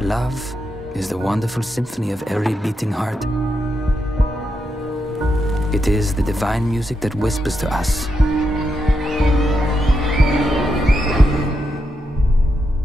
love is the wonderful symphony of every beating heart. It is the divine music that whispers to us.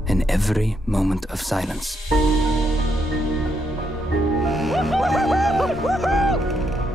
In every moment of silence.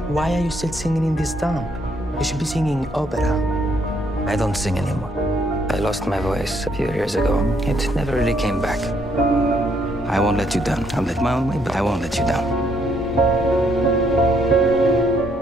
Why are you still singing in this dump? You should be singing opera. I don't sing anymore. I lost my voice a few years ago. It never really came back. I won't let you down. I'll let my own way, but I won't let you down.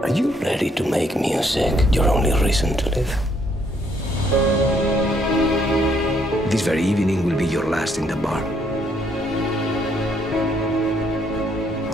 Are you ready to make music your only reason to live? This very evening will be your last in the bar.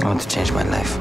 I want to change my life.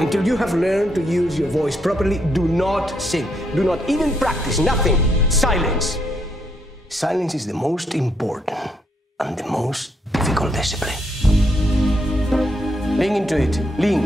Until you have learned to use your voice properly, do not sing. Do not even practice. Nothing. Silence. Silence is the most important and the most difficult discipline. Lean into it. Lean.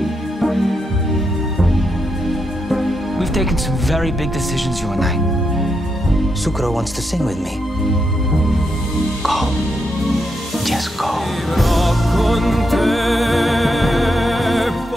We've taken some very big decisions, you and I. Zucchero wants to sing with me. Go. Just go.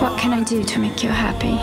What can I do to make you happy?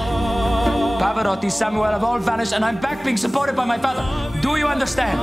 Pavarotti, Samuel have all vanished, and I'm back being supported by my father. Do you understand?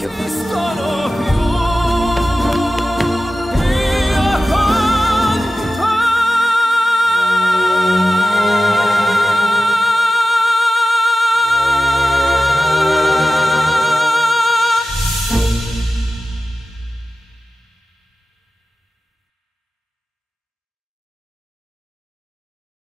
You?